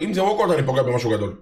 אם זה ווקאוט אני פוגע במשהו גדול.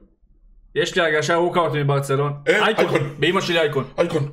יש לי הרגשה ווקאוט מברצלון. אה, אייקון. באמא שלי אייקון. אייקון.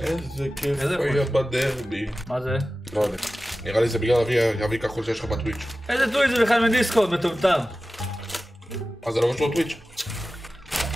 איזה כיף היה בדרבי. מה זה? לא יודע. נראה לי זה בגלל אבי כחול שיש לך בטוויץ'. איזה טוויץ' זה בכלל מדיסקורד מטומטם. אז זה לא קשור לטוויץ'.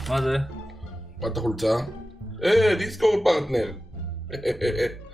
מה זה? מה את החולצה? אה, דיסקורד פרטנר.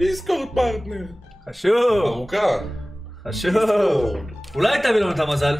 דיסקורד פרטנר. חשוב. ארוכה. חשוב. דיסקורד. אולי תביא לנו את המזל.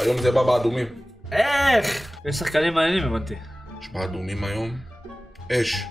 היום זה בא באדומים. איך? יש שחקנים מעניינים הבנתי. יש באדומים היום. אש.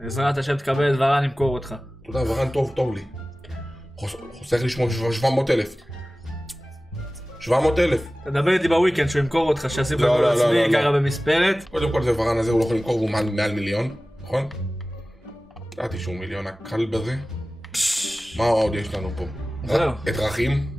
בעזרת השם תקבל את ורן נמכור אותך. אתה יודע, ורן טוב, טוב לי. חוס- חוסך לי שמונה- 700 אלף. 700 אלף. תדבר איתי בוויקנד שהוא ימכור אותך, שישים לך לא, לא, לא, עצמי, לא, ככה לא. במספרת. קודם כל זה ורן הזה, הוא לא יכול למכור, והוא מעל, מעל מיליון, נכון? ידעתי שהוא מיליון הקל בזה. מה עוד יש לנו פה? זהו. את רכים.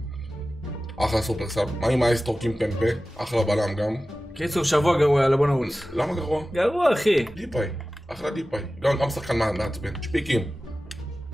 אחלה סופרסל. מה עם האסטור קימפמפה? אחלה בלם גם. קיצור, שבוע גרוע, יאללה בוא נרוץ. למה גרוע? גרוע אחי. דיפאי. אחלה דיפאי. גם, גם שחקן מע- מעצבן. שפיקים.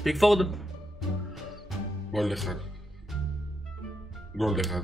פיקפורד. גולד אחד. גולד אחד.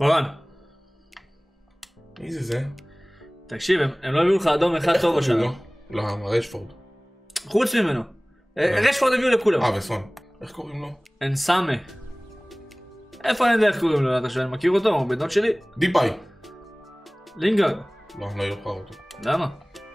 ורן. מי זה זה? תקשיב, הם- הם לא הביאו לך אדום אחד טוב השנה. לא. לא, רשפורד. חוץ ממנו. אה, רשפורד הביאו לכולם. אה, וסון. איך קוראים לו? אנסאמה. איפה אני יודע איך קוראים לו? אתה שואל, מכיר אותו? הוא דוד שלי? דיפאי. לינגרד. לא, לא אוהב אותו. למה?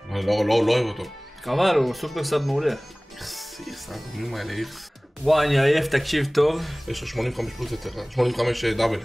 לא, לא, לא, לא אוהב אותו. קבל, הוא סופר סאב מעולה. איכס, איכס, הדומים האלה, איכס. וואי, אני עייף, תקשיב טוב. יש לו 85 פלוס אצלך, 85 דאבל.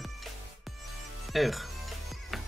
איך?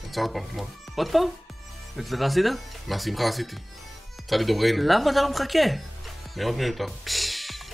יצא עוד פעם אתמול. עוד פעם? אצלך עשית? מהשמחה עשיתי. יצא לי דובריינה. למה אתה לא מחכה? מאוד מיותר.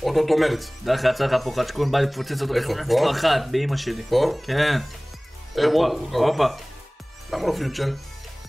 אוטוטו מרץ. דע לך, יצא לך פה חדשקון, בא לפוצץ אותו. איפה, פה? אחת, באמא שלי. פה? כן. אה, הופה. למה לא פיוטשר?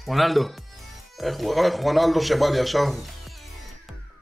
רונלדו. איך רונלדו שבא לי עכשיו?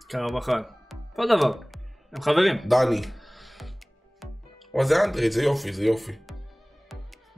קרבחל. אותו דבר. הם חברים. דני. אבל זה אנדרי, זה יופי, זה יופי.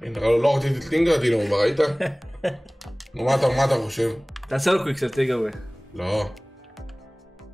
הנה, לא לא רציתי את לינגרד, הנה הוא ראית? נו, מה אתה- חושב? תעשה לו קוויקסל, תהיה גרוע. לא.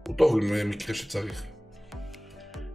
הוא טוב למקרה שצריך.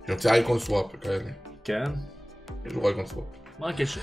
יוצא אייקון סוואפ וכאלה. כן? יש לו icon swap. מה הקשר?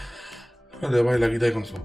לא יודע, בא לי להגיד icon swap.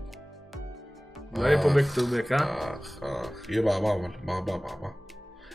לא יהיה פה back to back, אה? אך, אך, יהיה בעבר אבל, בעבר, בעבר.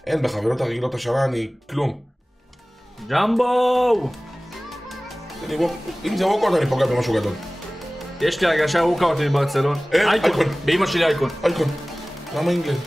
אין, בחבילות הרגילות השנה אני כלום. jumbo! אם זה walkout אני פוגע במשהו גדול. יש לי הרגשה walkout מברצלון. אה, icon. icon. באמא שלי icon. icon. למה England?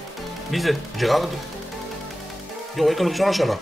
מי זה? ג'רארד? יואו, אייקון ראשון השנה.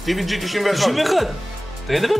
סטיבי ג'י 91. 91. תגיד דבר?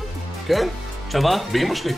כן, שווה? באמא שלי.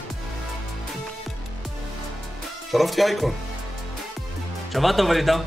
שלפתי אייקון. שווה אתה עובד איתם?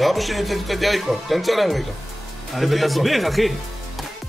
לאבא שלי יצאתי אייקון. תן צלם רגע. אני בתסביר, אחי.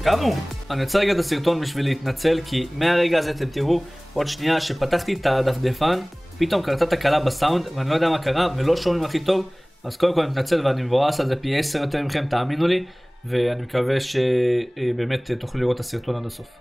כמה הוא? אני רוצה רגע את הסרטון בשביל להתנצל, כי מהרגע הזה אתם תראו עוד שנייה שפתחתי את הדפדפן, פתאום קרתה תקלה בסאונד, ואני לא יודע מה קרה, ולא שומעים הכי טוב, אז קודם כל אני מתנצל ואני מבואס על זה פי 10 יותר מכם, תאמינו לי, ואני מקווה שבאמת תוכלו לראות את הסרטון עד הסוף.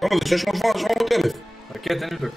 כמה זה? 600 700 אלף. חכה, תן לי לבדוק.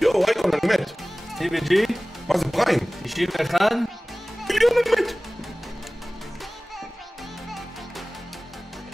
יואו, אייקון, אני מת. TVG, מה זה פריים? 91, מיליון אני מת.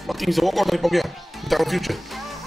אמרתי, אם זה ווקאוט אני פוגע. מתחת פיוטר.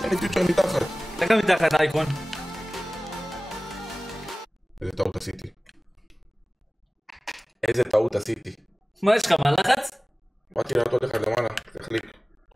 תן לי פיוטר מתחת. לך מתחת אייקון. איזה טעות עשיתי. איזה טעות עשיתי. מה יש לך, מה לחץ? באתי לעשות אחד למעלה, תחליק.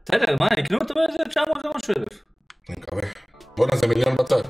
בסדר, מה, יקנו אותו באיזה 900 ומשהו אלף. אני מקווה. בואנה זה מיליון בצד.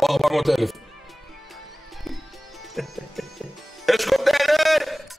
או 400 אלף. יש כותרת!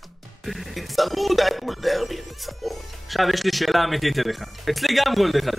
אני צרוד, היה מול דרבי, אני צרוד. עכשיו יש לי שאלה אמיתית אליך. אצלי גם גולד אחד.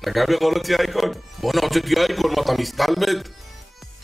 אתה גם יכול להוציא אייקון? בואנה הוצאתי אייקון, מה אתה מסתלבט?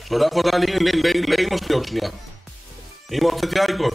שולח אותה לי- לי- לי- לאמא שלי עוד שנייה. אמא הוצאתי אייקון.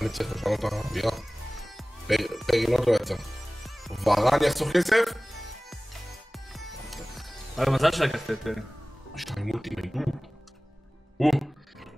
אני צריך לשנות את האווירה. פר- פרינות לא יצא. ורן יחסוך כסף? אבל מזל שלקחת את. שתיים אולטימייט, הוא. הוא.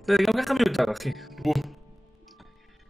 זה גם ככה מיותר, אחי. הוא.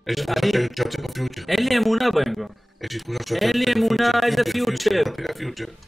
יש לי תחושה שיוצא פה פיוטר. אין לי אמונה בהם כבר. יש לי תחושה שיוצא אין לי אמונה, איזה פיוטר.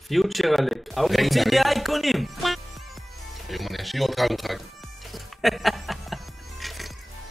פיוטר. עלק. ההוא מוציא לי. אייקונים. היום אני אשאיר אותך עם חג.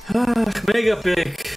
אך, מגה פק.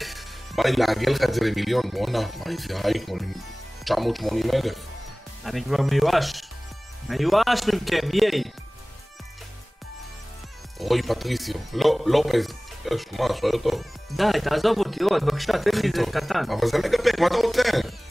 בא לי לעגל לך את זה למיליון, בואנה, מה זה אייקון עם 980 אלף? אני כבר מיואש. מיואש מכם, ייי. רוי פטריסיו. לא, לופז. יש, מה, שוער טוב. די, תעזוב אותי עוד, בבקשה, תן לי את זה טוב. קטן. אבל זה מגפק, מה אתה רוצה?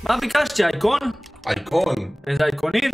מה ביקשתי, אייקון? אייקון. איזה אייקונין?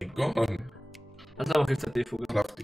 אייקון. עזוב אחי, קצת העיפו גם. הלכתי.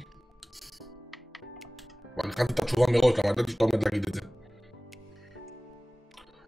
כבר הכנתי את התשובה מראש, למה ידעתי שאתה עומד להגיד את זה.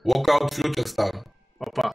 Walkout Future Star. הופה.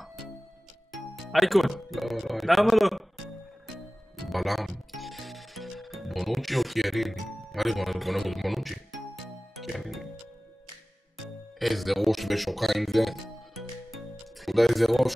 אייקון. לא, לא, למה לא? בלם. בונוצ'י או קיאליני? נראה לי בונ- בונ- בונוצ'י. קיאליני. איזה ראש ושוקיים זה. יודע איזה ראש?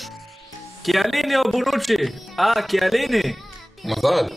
קיאליני או בונוצ'י? אה, קיאליני. מזל.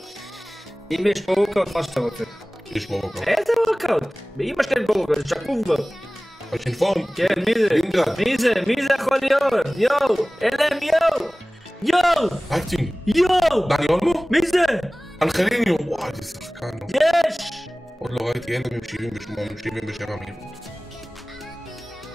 אם יש פה walkout, מה שאתה רוצה. יש פה walkout. איזה walkout? באמא שלהם פה walkout, זה שקוף כבר. ש inform. כן, מי זה? מי זה? מי זה יכול להיות? יואו! אין להם יואו! יואו! אייטינג. יואו! דני אולמו? מי זה? אנחליניו. וואי, איזה שחקן. יש! עוד לא ראיתי ילד עם 78, עם 77 מהירות.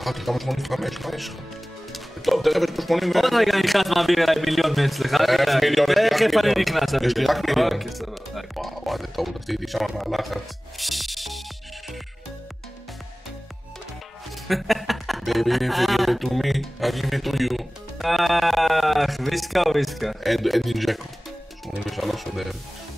אה, אתה כמה 85, מה יש לך? טוב, תכף יש פה 80 ו... עוד רגע נכנס מעביר אליי מיליון מאצלך. רק תכף אני. נכנס. יש לי רק מיליון. אוקיי. וואו, וואו, איזה טעות עשיתי שם מהלחץ. Baby, if you give it to me, I give it to you. אה, ויסקה או ויסקה? אד- אדין ג'קו. 83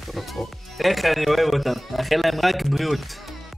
עוד לא צחוק. איך אני אוהב אותם. מאחל להם רק בריאות.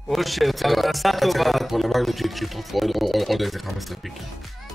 אושר, פרנסה טובה. צריך פה למגנצ'יט שיטרוף עוד- איזה 15 פיקים.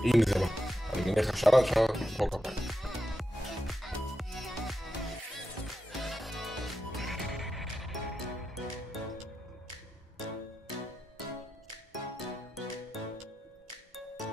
אם זה בא. אני מניח שעה, שעה, פה כפיים.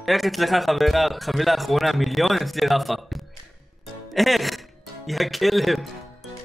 איך אצלך חבילה אחרונה מיליון, אצלי רפה. איך? יא כלב.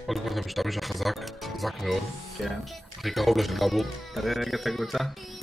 קודם כל אתה משתמש החזק, חזק מאוד. כן. הכי קרוב לשל דבור. תראה רגע את הקבוצה.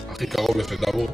הכי קרוב לשל דבור.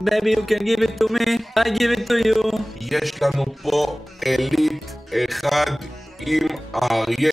Baby you can give it to me, I give it to you. יש לנו פה אליט אחד עם אריה.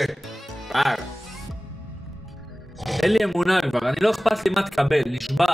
אין לי אמונה כבר, אני לא אכפת לי מה תקבל, נשבע.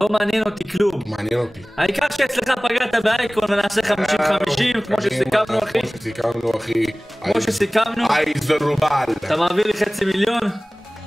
לא מעניין אותי כלום. מעניין אותי. העיקר שאצלך פגעת באייקון ונעשה 50-50 כמו שסיכמנו אחי. כמו שסיכמנו אחי. כמו שסיכמנו. אייזרובל. אתה מעביר לי חצי מיליון?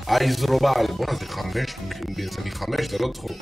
אייזרובל. בואנה זה חמש, זה מחמש, זה לא צחוק.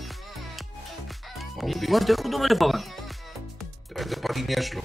אודי, וואי, איך הוא דומה לפרן? תראה איזה פנים יש לו.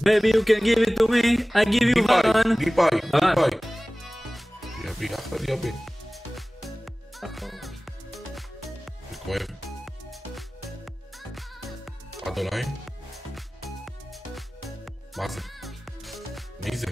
Baby you can give it to me, I give you דיפאי, one. דיפאי, ורן. דיפאי. דיאבי, אחלה דיאבי. זה כואב. אדוני? מה זה? מי זה?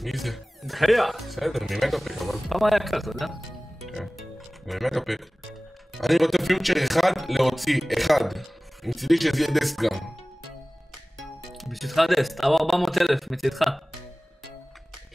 מי זה? דחיה. בסדר, ממגאפק, אבל... פעם היה ככה, אתה כן, ממגאפק. אני רוצה פיוטר אחד להוציא, אחד. מצידי שזה יהיה דסט גם. מצדך דסט, או 400 אלף מצדך.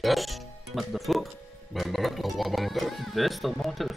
יש? מה, דפוק? באמת, הוא עבור 400 אלף? דסט 400 אלף.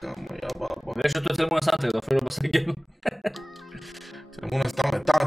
היה בעבר. ויש אותו אצל מול הסנטר, הוא אפילו לא בסגל.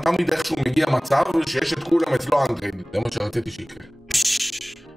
תמיד איכשהו מגיע מצב שיש את כולם אצלו untrade, זה מה שרציתי שיקרה.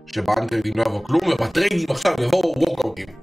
שב untrade ים לא יבוא כלום, וב trade ים עכשיו יבואו walkout ים.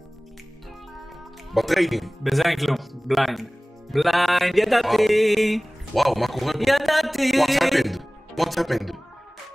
ב trade ים. בזה אין כלום, בליינד. בליינד, ידעתי! וואו, מה קורה פה? ידעתי! What's happened? What's happened?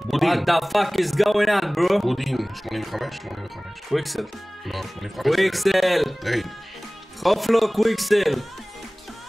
בודין. What the fuck is going on, bro? בודין, 85? 85. quick sell. לא, 85. quick sell! trade. דחוף לו quick sell!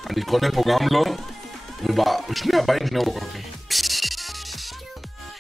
אני קונה פה גם לא, ובשנייה באים שני walkout ים.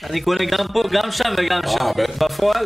אני קונה גם פה, גם שם וגם אה, שם. בפועל?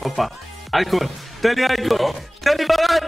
הופה. אייקון. תן לי אייקון. לא. תן לי ברד!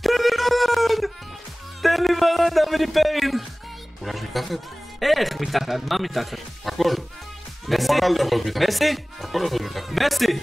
תן לי ברד! תן לי ברד, דמיני פרין! אולי יש מתחת? איך מתחת? מה מתחת? הכל. מסי? מסי? הכל יכול מתחת. מסי!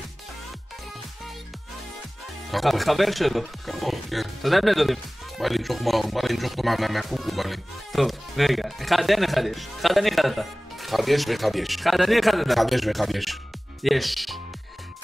חבר שלו. קרוב, כן. אתה יודע בני דודים. בא לי למשוך מה- בא לי למשוך אותו מה- מה- מהקוקו, בא לי. טוב, רגע. אחד אין, אחד יש. אחד אני, אחד אתה. אחד יש ואחד יש. אחד אני, אחד אתה. אחד יש ואחד יש. יש.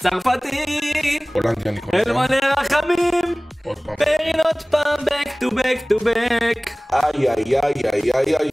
צרפתי! הולנדי אני קורא אל מלא רחמים! עוד פעם. פרין עוד פעם, back to back to back! איי איי איי איי איי איי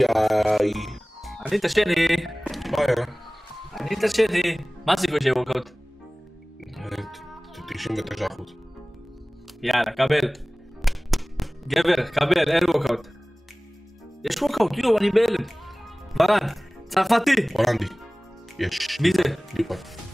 איי. אני את השני. בעיה. אני את השני. מה הסיכוי שיהיה וורקאוט? 99 אחוז. יאללה, קבל. גבר, קבל, אין ווקאוט. יש ווקאוט, יואו, אני בהלם. ורן, צרפתי. הולנדי. יש. מי זה? ליפת.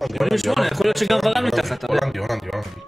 הולנדי, 88, הולנדי, יכול להיות שגם ורן מתחת, אבל- הולנדי, הולנדי, הולנדי.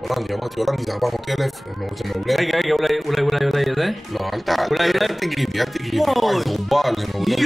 הולנדי, אמרתי הולנדי זה 400 אלף, זה מעולה. רגע, רגע, אולי, אולי, אולי, אולי, זה? לא, אל ת- אל אולי- ת- אל תגרידי, אל תגרידי. וואי. זה רובל, זה מעולה.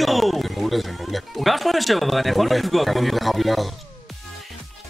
זה מעולה, זה מעולה. הוא גם 87 ורן, יכול מעולה. לפגוע. קניתי את החבילה הזאת.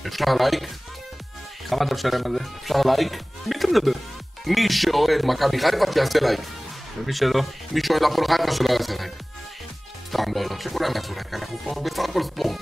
אפשר לייק? כמה אתה משלם על זה? אפשר לייק? מי אתה מדבר? מי שאוהד מכבי חיפה שיעשה לייק. ומי שלא? מי שאוהד הפועל חיפה שלא יעשה לייק. סתם, לא, לא, שכולם יעשו לייק, אנחנו פה בסך הכל ספורט.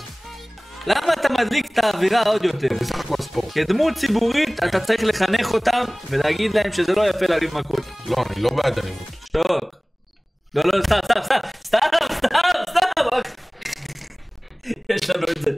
למה אתה מדליק את האווירה עוד יותר? בסך הכל ספורט. כדמות ציבורית אתה צריך לחנך אותם ולהגיד להם שזה לא יפה להרים מכות. לא, אני לא בעד אלימות. שוק. לא, לא, סתם, סתם, סתם, סתם, סתם, סתם, אח. יש לנו את זה.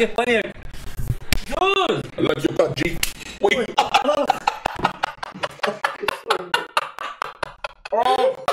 יא מניאק. זוז! לא יודעת שאתה ג'י. וואי.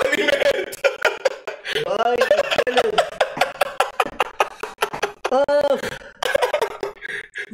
אני מת.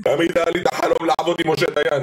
תמיד היה לי את החלום לעבוד עם משה דיין.